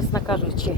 чесно кажучи,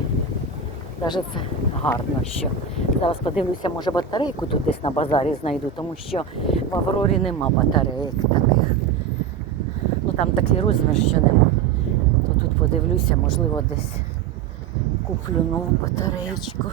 навіть це гарно, що зараз подивлюся, може батарейку тут десь на базарі знайду, тому що в Аврорі нема батарейок таких. Ну там такий розмір, що нема. То тут подивлюся, можливо, десь куплю нову батареєчку.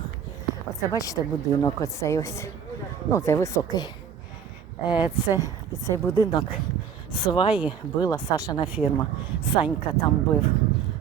Оце бачите будинок, оцей ось. Ну, цей високий. Е, Це під цей будинок сваї била Сашина фірма. Санька там бив.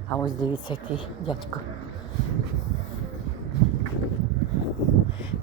А ось дивіться, який дядько.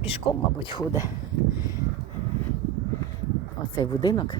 Пішком, мабуть, ходить. Оцей будинок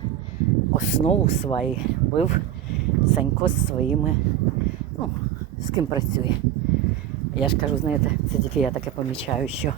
основу сваї бив Санько з своїми, ну, з ким працює. Я ж кажу, знаєте, це тільки я таке помічаю, що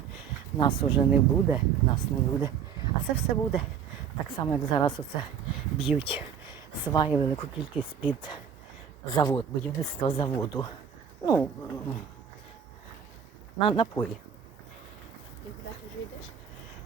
нас уже не буде, нас не буде. А це все буде. Так само, як зараз оце б'ють сваї велику кількість під завод, будівництво заводу. Ну, на напої.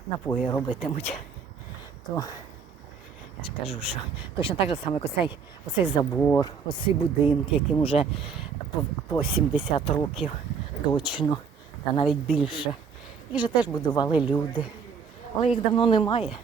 Напої робитимуть. То я ж кажу, що точно так же саме, як оцей, оцей забор, оці будинки, яким вже по, по 70 років точно, та навіть більше. Їх же теж будували люди. Але їх давно немає.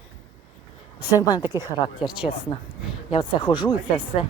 Це в мене такий характер, чесно. Я оце хожу і це все,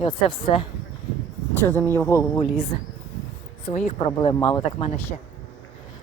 і оце все, що до мені в голову лізе. Своїх проблем мало, так в мене ще,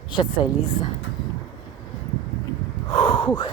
ще це лізе. Фух.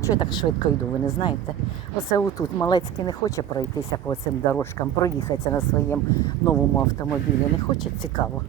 Чого я так швидко йду, ви не знаєте? Оце отут Малецький не хоче пройтися по цим дорожкам, проїхатися на своєму новому автомобілі. Не хоче цікаво.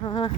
Ага.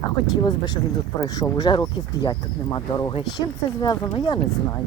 А хотілося б, щоб він тут пройшов. Уже років п'ять тут нема дороги. З чим це зв'язано, я не знаю.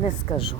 Не скажу.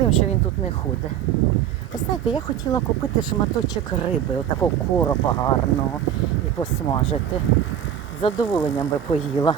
Тим, що він тут не ходить. Ви знаєте, я хотіла купити шматочок риби, отакого коропа гарного і посмажити. З задоволенням би поїла.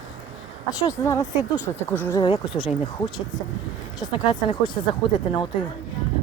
А що зараз іду, що кажу, вже якось уже й не хочеться. Чесно кажучи, не хочеться заходити на отой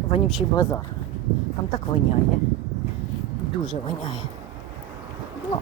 вонючий базар. Там так воняє. Дуже воняє. Ну,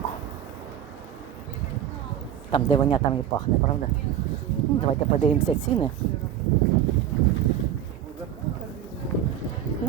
там, де воня, там і пахне, правда? Ну, давайте подивимося ціни.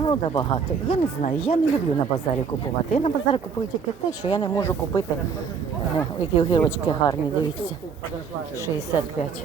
Ну, да багато. Я не знаю, я не люблю на базарі купувати. Я на базарі купую тільки те, що я не можу купити. Е, які огірочки гарні, дивіться. 65.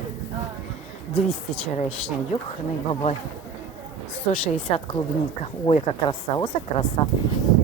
200 черешня, юхний бабай. 160 клубніка. Ой, яка краса, оце краса.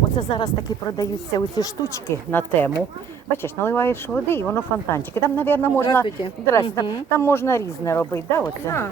Оце зараз такі продаються оці штучки на тему. Бачиш, наливаєш води і воно фонтанчики. Там, мабуть, можна Здравствуйте. Здрасте. там, там можна різне робити, да, оце?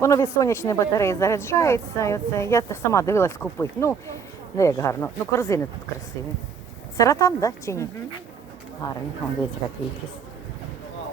Воно від сонячної батареї заряджається. І оце. Я сама дивилась купити. Ну, не як гарно. Ну, корзини тут красиві. Це ратан, да, чи ні? Гарний, Вон, дивіться, яка кількість.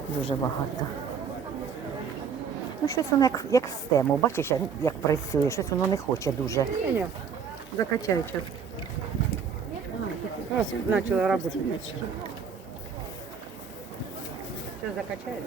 Дуже багато. Ну, щось воно як, як з тему, бачиш, як працює, щось воно не хоче дуже. Не-не, закачаю сейчас. Вот, начала работать. Сейчас закачаю.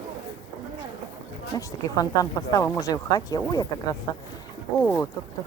Знаєш, такий фонтан поставив, може, і в хаті. Ой, яка краса. О, тобто.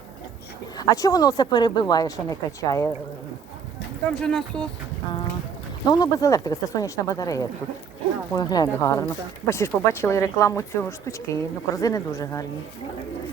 А чого воно це перебиває, що не качає? Там же насос. А, ну воно без електрики, це сонячна батарея тут. Ой, глянь, гарно. Бачиш, побачили рекламу цього штучки, і ну, корзини дуже гарні.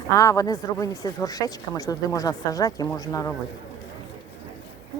А, вони зроблені всі з горшечками, що туди можна сажати і можна робити.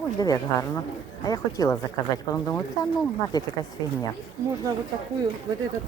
Ой, диви, як гарно. А я хотіла заказати, потім думаю, та ну нафіг якась фігня. Можно вот такую, вот это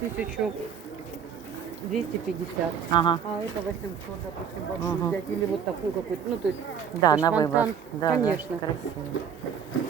1250. Ага. А это 800, допустим, большую взять. Или вот такую какую-то. Ну, то есть, Да, на фонтан. Да, Конечно. Да, красиво.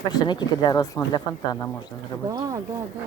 Бачите, не тільки для рослин, для фонтана можна зробити. Да, да, да.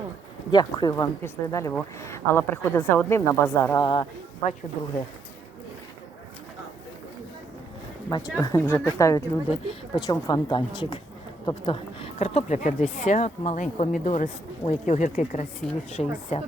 Дякую вам, пішли далі, бо Алла приходить за одним на базар, а бачу друге. Бачу, вже питають люди, по чому фонтанчик. Тобто картопля 50, маленькі помідори, ой, які огірки красиві, 60.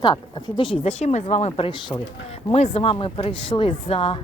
Так, підождіть, за чим ми з вами прийшли? Ми з вами прийшли за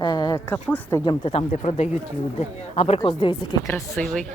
е, капустою, йдемте там, де продають люди. Абрикос, дивіться, який красивий.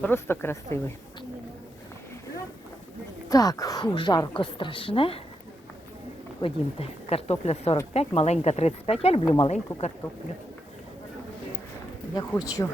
Просто красивий. Так, фу, жарко страшне. Ходімте. Картопля 45, маленька 35. Я люблю маленьку картоплю. Я хочу.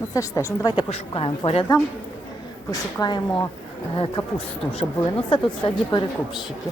Ну це ж теж. Ну давайте пошукаємо по рядам. Пошукаємо капусту, щоб були. Ну це тут одні перекупщики.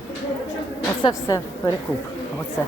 Оце все перекуп. Оце.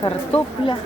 картопля.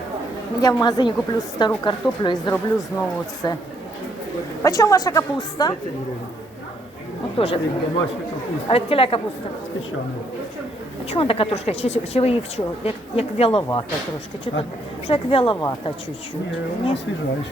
Я в магазині куплю стару картоплю і зроблю знову це. Почому ваша капуста? Капуста А від кіля капуста? з. А чому вона така трошки? Чи, чи ви її вчора? Як, як вяловата трошки? Чи так? Що як вяловата чуть-чуть? Ні, вона.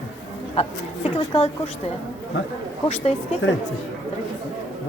А скільки ви сказали коштує? А? Коштує скільки? 30.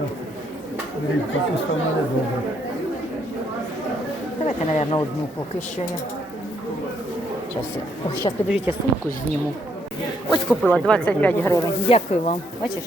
Да. Беріть, капуста в мене добра. Давайте, наверное, одну поки що я. Зараз, зараз підождіть, я сумку зніму. Ось купила 25 гривень. Дякую вам. Бачиш?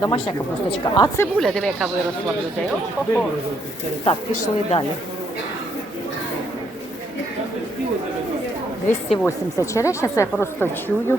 Домашня капусточка. А цибуля, диви, яка виросла в людей. О-хо-хо. Так, пішли далі. 280 черешня, це я просто чую.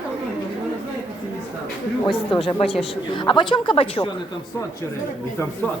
Ось теж, бачиш. А по чому кабачок? Там сад черешні, там сад,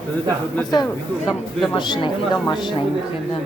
це не дом, домашненький, да.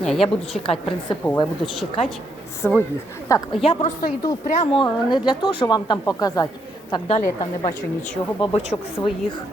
Ні, я буду чекати принципово, я буду чекати своїх. Так, я просто йду прямо не для того, щоб вам там показати. Так далі я там не бачу нічого, бабочок своїх.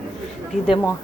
Підемо.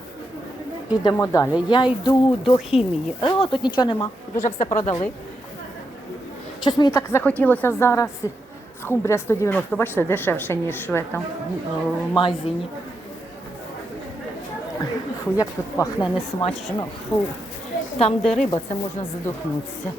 Підемо далі. Я йду до хімії. Е, О, тут нічого нема. Тут вже все продали. Щось мені так захотілося зараз. Скумбрія 190, бачите, дешевше, ніж в, этом, в магазині. Фу, як тут пахне несмачно. Фу. Там, де риба, це можна задохнутися.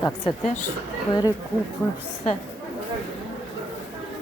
Так, це теж перекупи, все.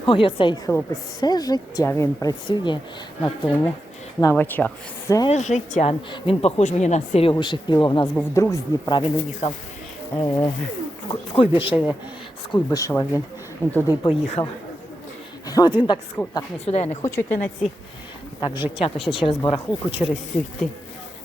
Ой, оцей хлопець все життя він працює на тому, на овочах. Все життя. Він похож мені на Серегу Шепілова. У нас був друг з Дніпра, він уїхав е, в Ку- Куйбишеві. З Куйбишева він, він туди поїхав. От він так так не сюди, я не хочу йти на ці. Так, життя, то ще через барахулку, через всю йти.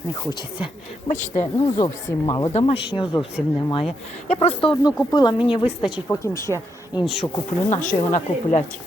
Не хочеться. Бачите, ну зовсім мало. Домашнього зовсім немає. Я просто одну купила, мені вистачить, потім ще іншу куплю. Нашу його накуплять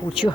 кучу.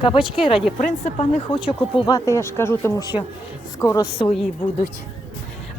Кабачки раді принципа не хочу купувати, я ж кажу, тому що скоро свої будуть.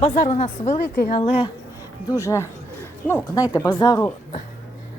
Базар у нас великий, але дуже, ну, знаєте, базару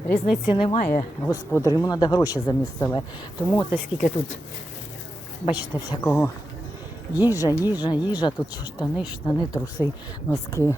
різниці немає господарю, йому треба гроші за місцеве. Тому це скільки тут, бачите, всякого їжа, їжа, їжа, тут штани, штани, труси, носки, е,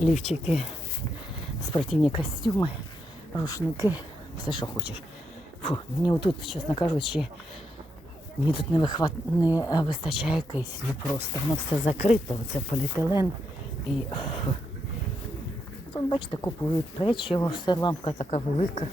лівчики, спортивні костюми, рушники, все, що хочеш. Фу, мені отут, чесно кажучи, мені тут не, вихват... не вистачає кисню просто. Воно все закрите, оце поліетилен і. Тут, бачите, купують печиво, все ламка така велика.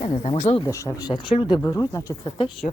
Я не знаю, можливо, дешевше. Якщо люди беруть, значить це те, що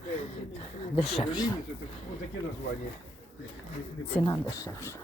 дешевше. Ціна дешевша.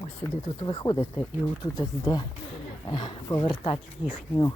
Ось сюди тут виходите і отут ось де е, повертати їхню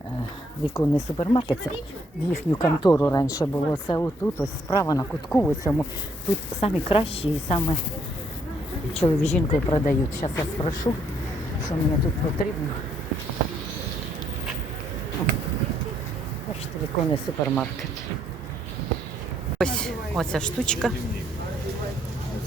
е, віконний супермаркет. Це в їхню контору раніше було. Це отут, ось справа на кутку в цьому. Тут самі кращі і саме чоловік з жінкою продають. Зараз я спрошу, що мені тут потрібно. Бачите, віконний супермаркет. Ось оця штучка.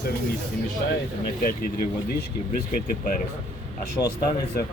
Це в місці мішаєте на 5 літрів водички і бризкаєте перець. А що останеться,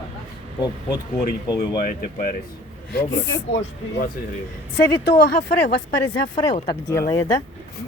під корінь поливаєте перець. Добре? Це коштує. 20 гривень. Це від того гафре, у вас перець гафре отак ділає, да?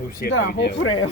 У всіх Да, так гофре.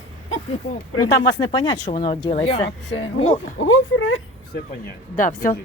Ну там вас не понять, що воно ділається. Як це? Ну, Гоф- Гофре. Все понятно. Да, все.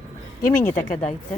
І мені таке дайте.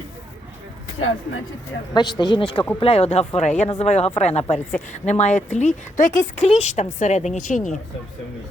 Зараз, значить, я... Бачите, жіночка купляє от гафре. Я називаю гафре на перці. Немає тлі. То якийсь кліщ там всередині чи ні? Це все в місці.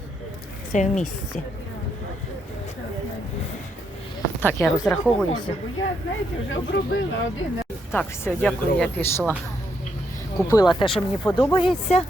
Це в місці. Так, я розраховуюся. Бо я, знаєте, вже обробила один. Так, все, дякую, я пішла. Купила те, що мені подобається.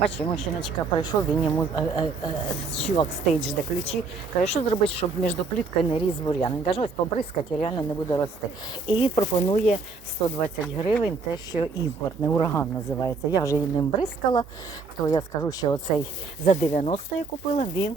Бачимо, жіночка прийшов, він йому е, е, е, чувак стейдж де ключі. Каже, що зробити, щоб між пліткою не ріс бур'ян. Він каже, ось побризкати і реально не буде рости. І пропонує 120 гривень, те, що імпортне, ураган називається. Я вже її ним бризкала, то я скажу, що оцей за 90 я купила, він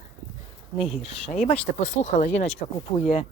не гірше. І бачите, послухала, жіночка купує,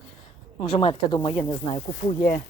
може, таке дома, я не знаю, купує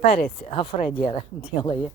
перець гафре діє- ділає.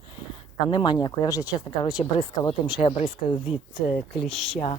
Там нема ніякого. Я вже, чесно кажучи, бризкала тим, що я бризкаю від е, кліща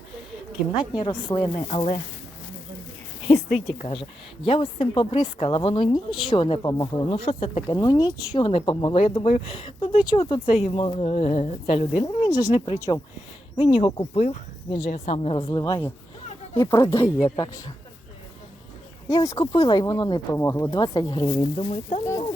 кімнатні рослини, але І стоїть і каже, я ось цим побризкала, воно нічого не помогло. Ну що це таке? Ну нічого не помогло. Я думаю, ну до чого тут цей, е, ця людина? Він же ж не при чому. Він його купив, він же його сам не розливає і продає. Так що. Я ось купила і воно не помогло. 20 гривень. Думаю, та ну.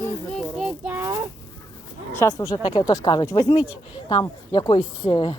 Зараз вже таке, то ж кажуть, візьміть там якоюсь е,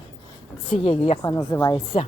цією, як вона називається,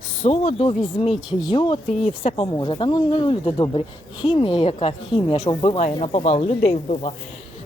соду візьміть, йод і все поможе. Та ну, ну люди добрі. Хімія, яка хімія, що вбиває на повал, людей вбиває,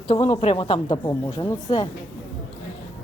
то воно прямо там допоможе. Ну це.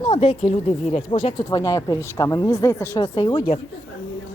Ну, деякі люди вірять. Боже, як тут воняє пиріжками. Мені здається, що цей одяг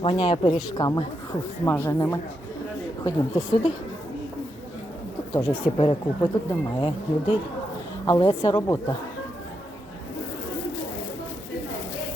воняє пиріжками, фу, смаженими. Ходімте сюди. Тут теж всі перекупи, тут немає людей. Але це робота.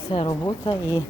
Це робота і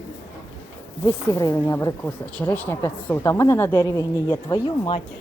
200 гривень абрикоса, черешня 500. А в мене на дереві гніє твою мать.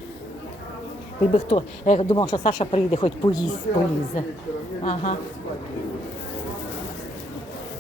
Якби хто, я думав, що Саша прийде, хоч поїсть, полізе. Ага.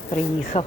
Приїхав.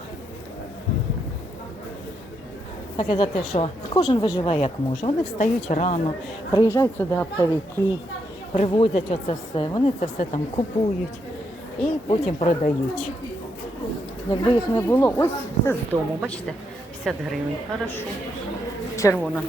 Так і за те, що кожен виживає як може. Вони встають рано, приїжджають сюди оптовики, привозять оце все. Вони це все там купують і потім продають. Якби їх не було, ось це з дому, бачите, 50 гривень. Хорошо. Червона.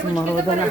Смородина.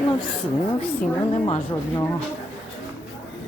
Ну всі, ну всі, ну нема жодного.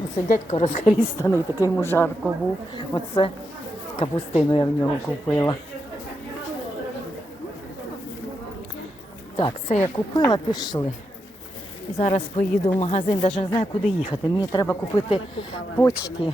Оце дядько розхрістаний, такий йому жарко був. Оце капустину я в нього купила. Так, це я купила, пішли. Зараз поїду в магазин, навіть не знаю, куди їхати. Мені треба купити почки.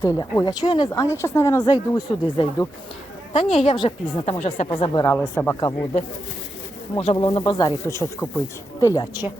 Теля. Ой, а чого я не А я зараз, мабуть, зайду сюди, зайду. Та ні, я вже пізно, там вже все позабирали собаководи. Можна було на базарі тут щось купити. Теляче.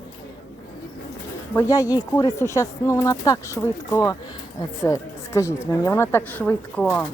Бо я їй курицю зараз, ну вона так швидко, це, скажіть мені, вона так швидко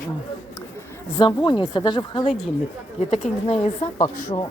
завонюється, навіть в холодильник. І такий в неї запах, що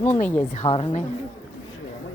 ну не є гарний.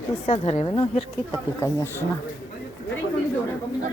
50 гривень. Ну, гірки такі, звісно.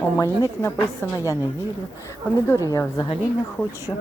Омельник написано, я не вірю. Помідорів я взагалі не хочу.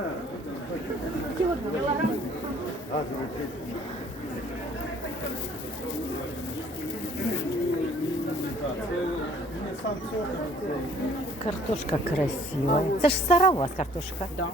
Картошка красива. Це ж стара у вас картошка? Да.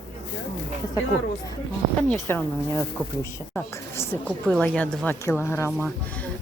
Та мені все одно мені куплю ще. Так, все, купила я 2 кілограма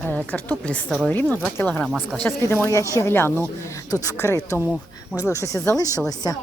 е, картоплі старої, рівно 2 кілограма. Зараз підемо, я ще гляну тут вкритому. Можливо, щось і залишилося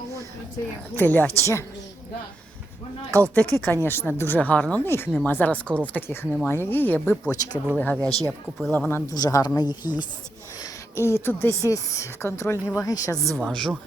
теляче. Калтики, звісно, дуже гарно, ну їх немає. Зараз коров таких немає. І якби почки були говяжі, я б купила, вона дуже гарно їх їсть. І тут десь є контрольні ваги, зараз зважу.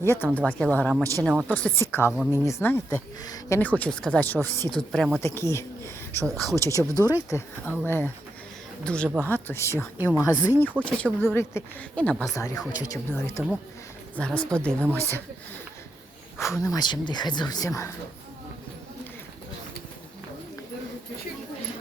Є там 2 кілограми чи нема. Просто цікаво мені, знаєте. Я не хочу сказати, що всі тут прямо такі, що хочуть обдурити, але дуже багато що і в магазині хочуть обдурити, і на базарі хочуть обдурити. Тому зараз подивимося. Фу, нема чим дихати зовсім.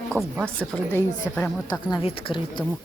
Ковбаси продаються прямо так на відкритому.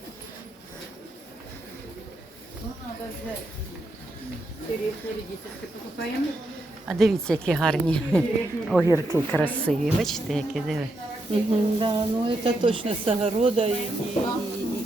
А дивіться, які гарні огірки красиві. Бачите, які диви. Мгм, да, ну это точно с огорода и, и,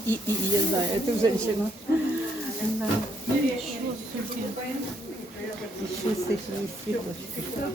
и, и, и я знаю эту женщину. Да. Еще с этими цветочками.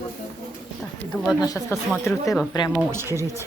Так, піду, ладно, зараз посмотрю тебе, прямо очередь.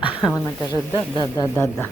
А вона каже, да, да, да, да, да.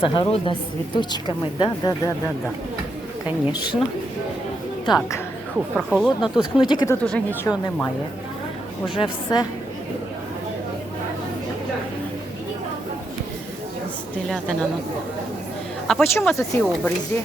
З огорода, з цвіточками, да, да, да, да, да. Звісно. Так, фу, прохолодно тут, ну тільки тут уже нічого немає. Уже все. Стелятина. Ну. А по чому вас ці обрізі?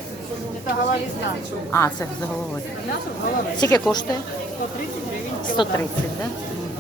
Это головизна. А, це з головою. Скільки коштує? 130 так? Да?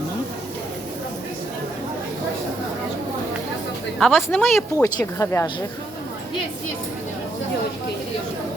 Угу. А у вас немає почек говяжих? Меня. Девочки режут.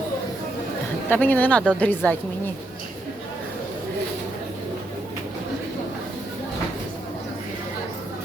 Та мені не треба відрізати мені.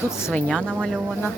Тут свиня намальована.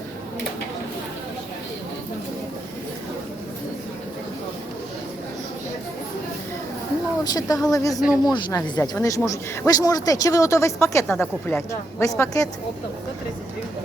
Ну, взагалі головізну можна взяти. Вони ж можуть. Ви ж можете, чи ви ото весь пакет треба купляти? Весь пакет?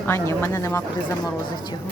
А ні, в мене нема куди заморозити його.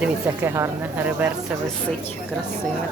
Дивіться, яке гарне реверсе висить, красиве.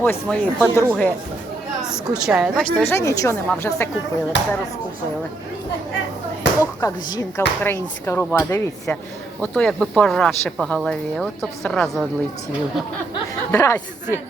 Ось мої подруги скучають. Бачите, вже нічого нема, вже все купили, все розкупили. Ох, як жінка українська руба, дивіться. Ото якби параши по голові, ото б сразу одлетіло. Здрасте.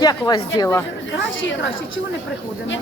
Як у вас діло? Краще і краще, чого не приходимо?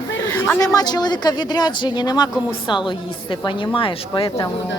А нема чоловіка в відрядженні, нема кому сало їсти, понімаєш? Поэтому...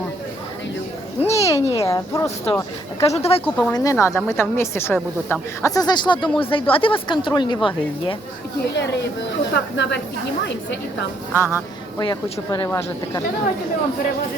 Ні, ні, просто кажу, давай купимо, він не треба, ми там в місті, що я буду там. А це зайшла, думаю, зайду. А де у вас контрольні ваги є? Біля риби. Отак наверх піднімаємося і там. Ага, бо я хочу переважити картоплю.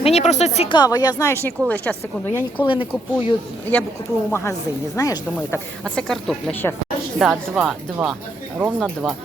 Мені просто цікаво, я знаєш ніколи, зараз секунду, я ніколи не купую, я б купую в магазині, знаєш, думаю так. А це картопля, зараз. Да, два, два, ровно два.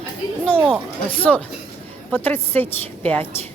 Ну, со, по 35.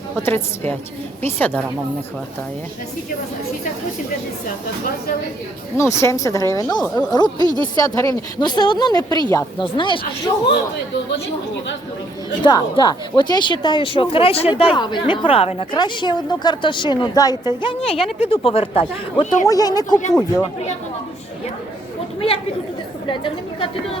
По 35. 50 грамів не вистачає. Наскільки у вас 68-50, а два взяли? Ну, 70 гривень, ну, рут 50 гривень. Ну, все одно неприємно, знаєш. Чого? Вони тоді вас дорогі. Да, да. От я вважаю, що краще дай неправильно. краще одну картошину дайте. Я ні, я не піду повертати. От тому я й не купую. Приємно на душі. От ми як піду туди скупляти, вони мені кажуть, ти до нас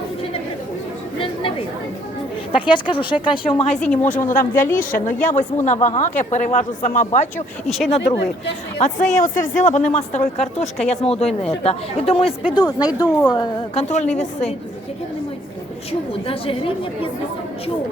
не приходиш. Не, не вийде. Так я ж кажу, що я краще в магазині, може воно там вяліше, але я візьму на вагах, я переважу сама бачу і ще й на других. А це я оце взяла, бо нема старої картошки, я з молодої нета. І думаю, піду, знайду е, контрольні віси. Яке вони мають? Чого? Навіть гривня 50. Чого?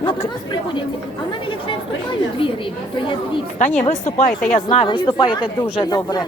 Ну, А до нас приходять. А в мене, якщо я вступаю 2 гривні, то я 2 Та ні, ви виступаєте, я знаю, ви виступаєте дуже добре.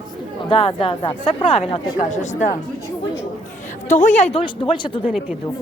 Да, да, да. Все правильно ти кажеш, да. Того я й дольше, дольше туди не піду.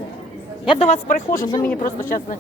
Я до вас приходжу, але мені просто зараз не,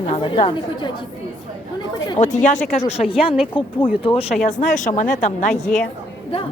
не треба. Да. не хочуть йти. Вони хочуть. От я ж і кажу, що я не купую, того що я знаю, що мене там на є. Да.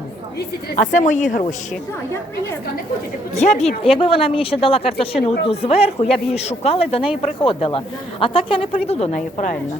А це мої гроші. Да, як не не хочете. Я б їй- якби вона мені ще дала картошину одну зверху, я б її шукала і до неї приходила. А так я не прийду до неї, правильно.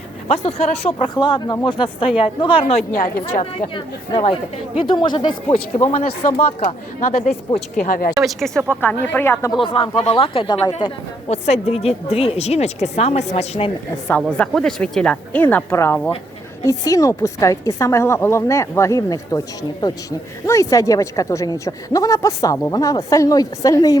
Вас тут хорошо, прохладно, можна стояти. Ну, гарного дня, дівчатка. Давайте. Піду, може, десь почки, бо в мене ж собака, треба десь почки говячі. Дівчатки, все, пока. Мені приємно було з вами побалакати. Давайте. Оце дві, дві жіночки, саме смачне сало. Заходиш від тіля і направо. І ціну опускають, і саме головне ваги в них точні, точні. Ну і ця дівчинка теж нічого. Ну вона по салу, вона сальной, сальний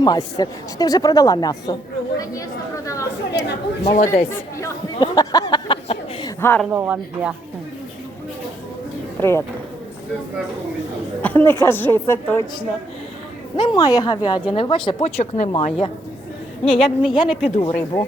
мастер. Чи ти вже продала м'ясо? Молодець. Гарного вам дня. Привіт. Не кажи, це точно. Немає говядини, ви бачите, почок немає. Ні, я, не- я не піду в рибу.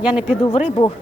Я не піду в рибу.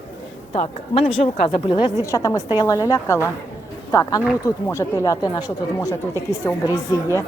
Так, в мене вже рука заболіла. Я з дівчатами стояла лялякала. Так, а ну тут може пиляти, на що тут може, тут якісь обрізі є.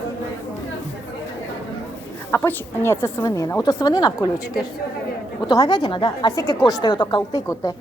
А поч... Ні, це свинина. Ото свинина в колючки. Ото говядина, да? А скільки коштує ото калтикути?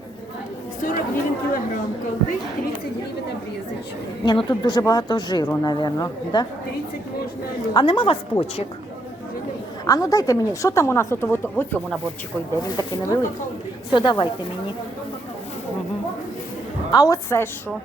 40 гривен килограмм, колбы 30 гривен обрезочка. Ні, ну тут дуже багато жиру, напевно. Да? 30 можно А нема у вас почек? А ну дайте мені, що там у нас от, от, в цьому наборчику йде? Він такий невеликий. Все, давайте мені. Угу. А оце що?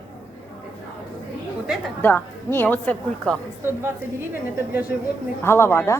Вот это Да. Ні, оце в кульках. 120 гривен, это для животных. Голова, да?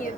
Нет.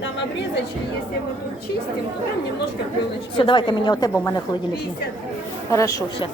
Там обрезочки, если мы тут чистим, то там немножко пленочки. Все, давайте мені оте, бо в мене холодильник. Хорошо, все.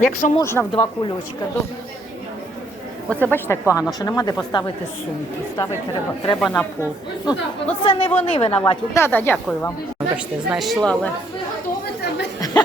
Якщо можна, в два кульочка. Добре. Оце бачите, як погано, що нема де поставити сумку. Ставити треба, треба на пол. Ну, ну це не вони винуваті. Да, да, дякую вам. Бачите, знайшла, але.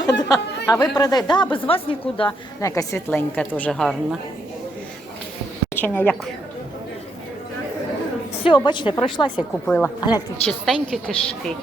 Да. А ви продаєте? Да, без вас нікуди. Ну, Якась світленька, дуже гарна. Бачення, Дякую. Все, бачите, пройшлася і купила. Такі чистенькі кишки.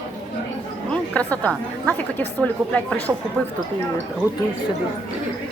М, красота. Нафіг хотів солі купляти, прийшов, купив тут і готуй собі.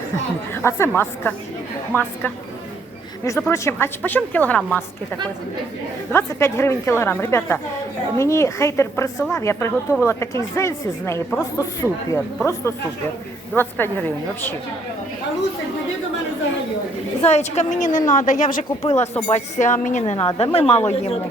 А це маска. Маска. Між прочим, а по чому кілограм маски такої? 25 гривень кілограм. Ребята, мені хейтер присилав, я приготувала такий зельці з неї. Просто супер. Просто супер. 25 гривень, взагалі. Зайчка, мені не треба, я вже купила собачці, а мені не треба. Ми мало їмо.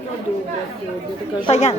Така Та я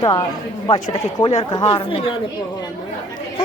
да, бачу такий колір гарний.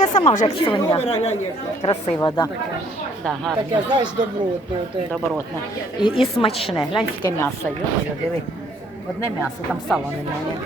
Я сама вже як свиня. Красива, да. Да. Таке, знаєш, добротне. оте. Добротне. І, і смачне. Глянь, яке м'ясо. Йо, диви. Одне м'ясо, там сала немає.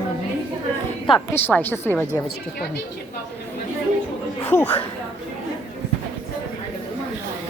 Мгм. Так, пішла, щаслива дівчинка. Фух.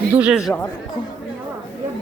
Дуже жарко.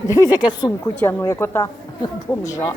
Дивись, яке сумку тягну, як ота бомжа.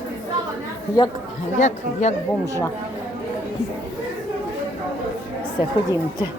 Як, як, як бомжа. Все, ходімте.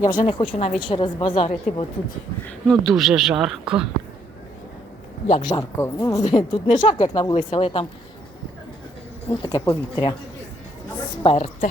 Я вже не хочу навіть через базар іти, бо тут ну, дуже жарко. Як жарко? Ну, тут не жарко, як на вулиці, але там ну, таке повітря сперте.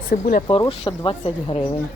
Цибуля порожча 20 гривень.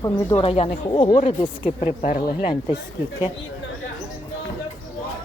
Помідора я не хочу. Ого, редиски приперли. Гляньте скільки.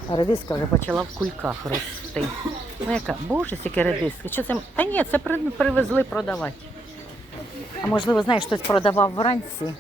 А редиска вже почала в кульках рости. Ну яка, боже, скільки редиски. Що це? Та ні, це привезли продавати. А можливо, знаєш, хтось продавав вранці,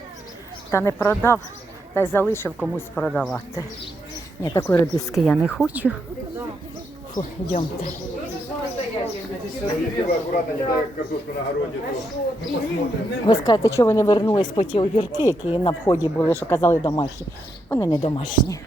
та не продав, та й залишив комусь продавати. Ні, такої редиски я не хочу. Фу, йдемте. Ви скажете, що ви не вернулись по ті огірки, які на вході були, що казали домашні. Вони не домашні.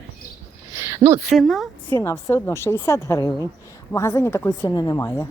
Ну, ціна, ціна все одно 60 гривень. В магазині такої ціни немає.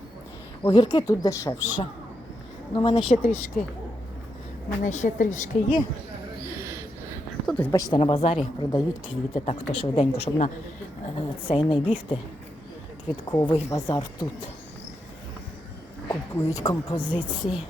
Огірки тут дешевше. Ну, у мене ще трішки, у мене ще трішки є. Тут, ось, бачите, на базарі продають квіти, так хто швиденько, щоб на е, цей не бігти. Квітковий базар тут. Купують композиції.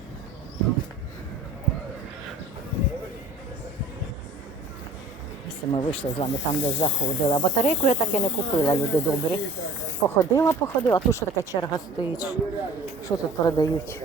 Ось ми вийшли з вами там, де заходила. Батарейку я так і не купила, люди добрі. Походила, походила. Тут що така черга стоїть? Що тут продають?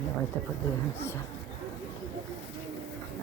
Давайте подивимося.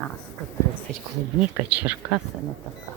А, 130 клубніка, черкаси, ну така.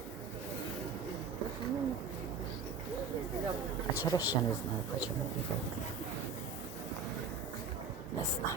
А череща не знаю, по чому. Не знаю.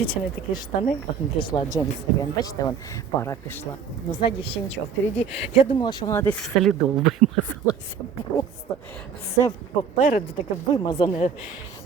У такі штани, от пішла джинсові, он, бачите, вон пара пішла. Ну, ззаді ще нічого. Впереді, я думала, що вона десь в солідол вимазалася. Просто все попереду таке вимазане,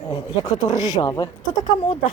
е, як ото ржаве. То така мода.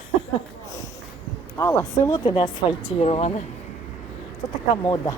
Алла, село ти не асфальтіроване. То така мода.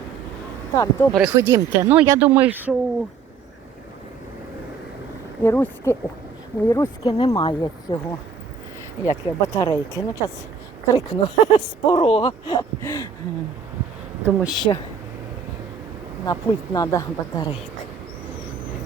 Так, добре, ходімте. Ну, я думаю, що у Іруськи, у Іруськи немає цього. Як його, батарейки. Ну, зараз крикну з порога. Тому що на пульт треба батарейка.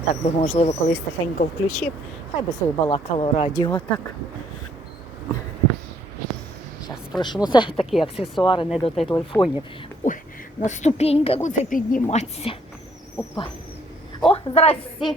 Так би, можливо, колись тихенько включив, хай би собі балакало радіо, так. Зараз прошу, ну це такі аксесуари не до телефонів. Ой, на ступеньках оце підніматися. Опа. О, здрасті.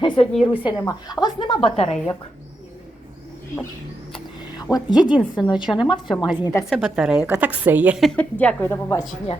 Сьогодні Іруся нема. А у вас нема батарейок? От єдине, що нема в цьому магазині, так це батарейок. А так все є. Дякую, до побачення.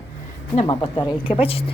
Нема батарейки, бачите?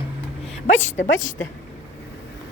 Бачите, бачите?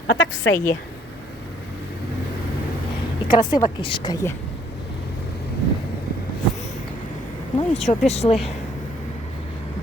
А так все є. І красива кишка є. Ну і що, пішли?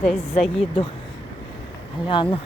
Десь заїду. Гляну.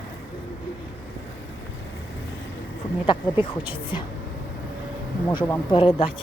Фу, Мені так води хочеться. Можу вам передати.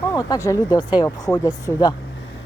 О, так же люди оце обходять сюди,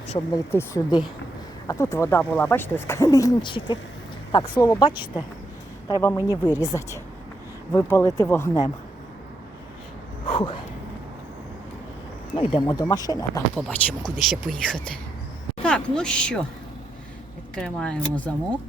щоб не йти сюди. А тут вода була, бачите, ось камінчики. Так, слово бачите, треба мені вирізати, випалити вогнем. Фух. Ну, йдемо до машини, а там побачимо, куди ще поїхати. Так, ну що, відкриваємо замок.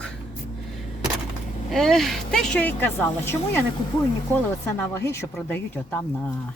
Е, те, що я й казала, чому я не купую ніколи оце на ваги, що продають отам на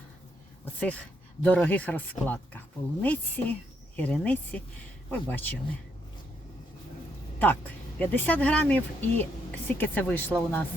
оцих дорогих розкладках. Полуниці, хірениці. Ви бачили. Так, 50 грамів і скільки це вийшло у нас?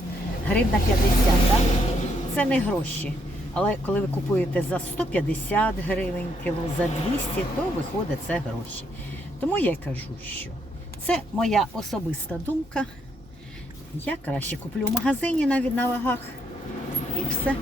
Гривна 50, так? Це не гроші. Але коли ви купуєте за 150 гривень кіло, за 200, то виходить це гроші. Тому я кажу, що це моя особиста думка. Я краще куплю в магазині навіть на вагах. І все.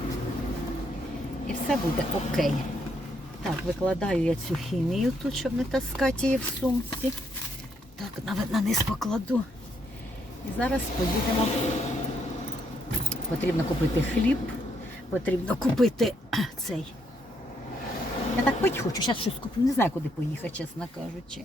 І все буде окей. Так, викладаю я цю хімію тут, щоб не таскати її в сумці. Так, навіть на низ покладу. І зараз поїдемо. Потрібно купити хліб, потрібно купити цей. Я так пить хочу, зараз щось куплю. Не знаю, куди поїхати, чесно кажучи.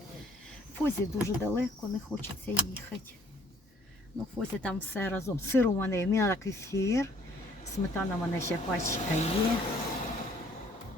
Фозі дуже далеко, не хочеться їхати. Ну, Фозі там все разом. Сир у мене, є, мені треба кефір, сметана у мене ще пачка є.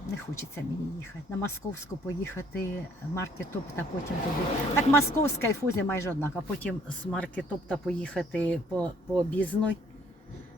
Не хочеться мені їхати. На Московську поїхати, маркетоп та потім туди. Так, Московська і Фозі майже однак, а потім з маркетоп та поїхати по, по об'їзной.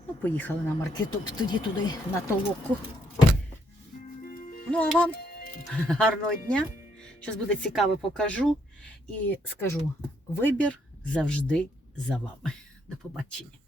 Ну, поїхали на маркетоп, тоді туди на толоку. Ну, а вам гарного дня. Щось буде цікаве, покажу і скажу: вибір завжди за вами. До побачення.